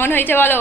কেমন হয়েছে বলো?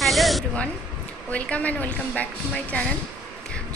Hello everyone welcome and welcome back to my channel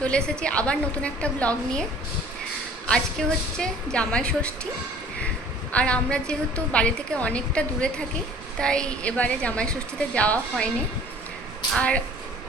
চলে এসেছি আবার নতুন একটা ব্লগ নিয়ে। আজকে হচ্ছে জামাই ষষ্ঠী, আর আমরা যেহেতু বাড়ি থেকে অনেকটা দূরে থাকি, তাই এবারে জামাই ষষ্ঠীতে যাওয়া হয়নি। আর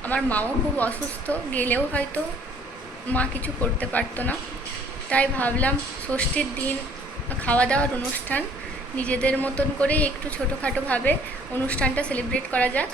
আমার মাও খুব অসুস্থ, গেলেও হয়তো মা কিছু করতে পারতো না। তাই ভাবলাম ষষ্ঠীর দিন খাওয়া দাওয়ার অনুষ্ঠান নিজেদের মতন করেই একটু ছোটোখাটোভাবে অনুষ্ঠানটা সেলিব্রেট করা যাক।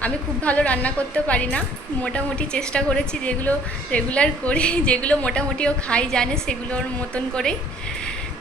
আমি খুব ভালো রান্না করতে পারি না। মোটামুটি চেষ্টা করেছি যেগুলো রেগুলার করি, যেগুলো মোটামুটিও খাই, জানে সেগুলোর মতন করেই।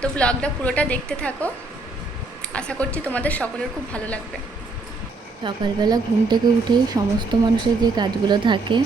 তো ব্লগটা পুরোটা দেখতে থাকো। আশা করছি তোমাদের সকলের খুব ভালো লাগবে। সকালবেলা ঘুম থেকে উঠেই সমস্ত মানুষের যে কাজগুলো থাকে,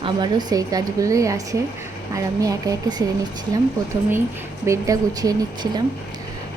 আমারও সেই কাজগুলোই আছে। আর আমি একে একে সেরে নিচ্ছিলাম। প্রথমেই বেডটা গুছিয়ে নিচ্ছিলাম।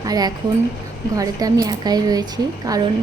আর এখন ঘরেতে আমি একাই রয়েছি, কারণ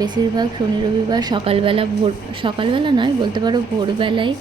বেশিরভাগ শনি, রবিবার সকালবেলা ভোর, সকালবেলা নয়, বলতে পারো ভোরবেলায়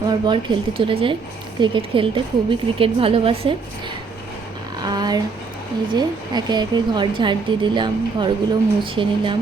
আমার বর খেলতে চলে যায়। ক্রিকেট খেলতে, খুবই ক্রিকেট ভালোবাসে। আর এই যে একে একে ঘর ঝাড় দিয়ে দিলাম, ঘরগুলো মুছিয়ে নিলাম।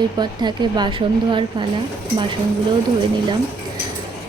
এরপর থাকে বাসন ধোয়ার পালা, বাসনগুলোও ধুয়ে নিলাম।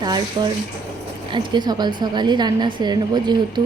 তারপর আজকে সকাল সকালই রান্না সেরে নেব, যেহেতু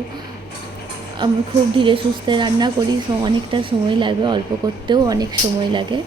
আমি, খুব ধীরে সুস্থে রান্না করি অনেকটা সময় লাগবে, অল্প করতেও অনেক সময় লাগে।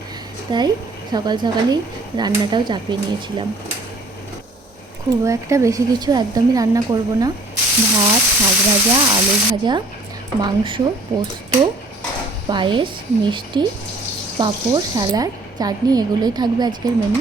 তাই সকাল সকালই রান্নাটাও চাপিয়ে নিয়েছিলাম। খুব একটা বেশি কিছু একদমই রান্না করব না। ভাত, শাক ভাজা, আলু ভাজা, মাংস, পোস্ত, পায়েস, মিষ্টি, পাঁপড় স্যালাড চাটনি, এগুলোই থাকবে আজকের মেনু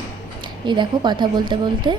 এই দেখো, কথা বলতে বলতে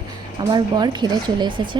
আমার বর খেলে চলে এসেছে।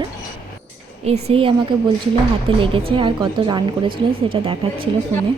এসেই আমাকে বলছিল হাতে লেগেছে আর কত রান করেছিল সেটা দেখাচ্ছিল ফোনে।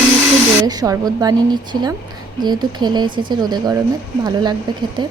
আমি একটু দইয়ের শরবত বানিয়ে নিচ্ছিলাম। যেহেতু খেলে এসেছে রোদে গরমে, ভালো লাগবে খেতে।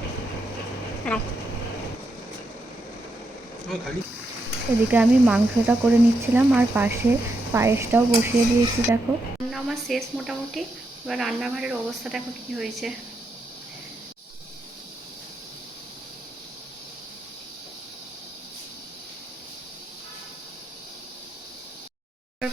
এদিকে আমি মাংসটা করে নিচ্ছিলাম আর পাশে পায়েসটাও বসিয়ে দিয়েছি, দেখো। আমার শেষ মোটামুটি। এবার রান্নাঘরের অবস্থা দেখো কী হয়েছে।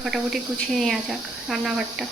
ফটাফটি গুছিয়ে নেওয়া যাক রান্নাঘরটা।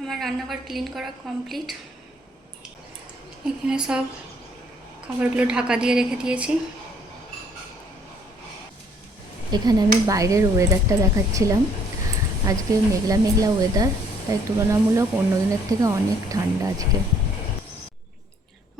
আমার রান্নাঘর ক্লিন করা কমপ্লিট এখানে সব খাবারগুলো ঢাকা দিয়ে রেখে দিয়েছি। এখানে আমি বাইরের ওয়েদারটা দেখাচ্ছিলাম। আজকে মেঘলা মেঘলা ওয়েদার তাই তুলনামূলক অন্য দিনের থেকে অনেক ঠান্ডা আজকে।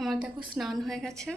আমার দেখো স্নান হয়ে গেছে।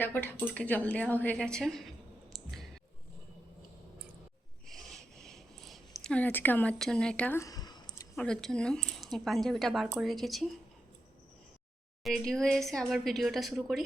দেখো ঠাকুরকে জল দেওয়া হয়ে গেছে। আর আজকে আমার জন্য এটা, ওর জন্য এই পাঞ্জাবিটা বার করে রেখেছি। রেডি হয়ে এসে আবার ভিডিওটা শুরু করি।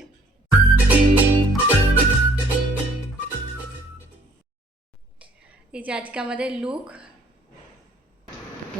এই যে আজকে আমাদের লুক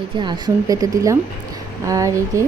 এই যে আসন পেতে দিলাম, আর এই যে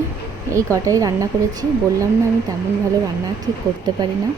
এই কটাই রান্না করেছি। বললাম না আমি তেমন ভালো রান্না ঠিক করতে পারি না।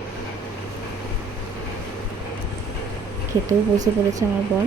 খেতেও বসে পড়েছে আমার বর।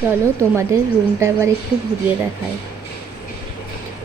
চলো তোমাদের রুমটা এবার একটু ঘুরিয়ে দেখায়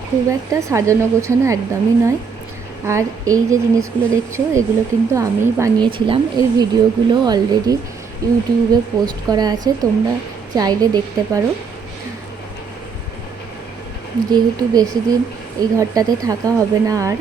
খুব একটা সাজানো গোছানো একদমই নয়। আর এই যে জিনিসগুলো দেখছ, এগুলো কিন্তু আমিই বানিয়েছিলাম। এই ভিডিওগুলো অলরেডি ইউটিউবে পোস্ট করা আছে, তোমরা চাইলে দেখতে পারো। যেহেতু বেশি দিন এই ঘরটাতে থাকা হবে না আর,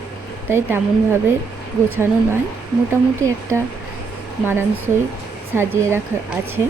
তাই তেমনভাবে গোছানো নয়। মোটামুটি একটা মানানসই সাজিয়ে রাখা আছে।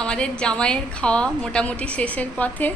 আমাদের জামাইয়ের খাওয়া মোটামুটি শেষের পথে।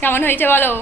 কেমন হয়েছে বলো?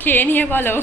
খেয়ে নিয়ে বলো।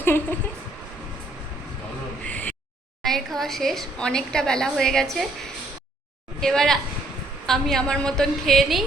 জামাইয়ের খাওয়া শেষ, অনেকটা বেলা হয়ে গেছে। এবার আমি আমার মতন খেয়ে নিই।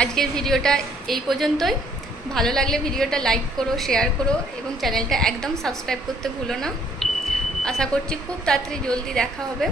আজকের ভিডিওটা এই পর্যন্তই। ভালো লাগলে ভিডিওটা লাইক করো, শেয়ার করো এবং চ্যানেলটা একদম সাবস্ক্রাইব করতে ভুলো না। আশা করছি খুব তাড়াতাড়ি জলদি দেখা হবে।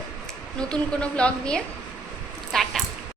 নতুন কোনো ব্লগ নিয়ে। টাটা।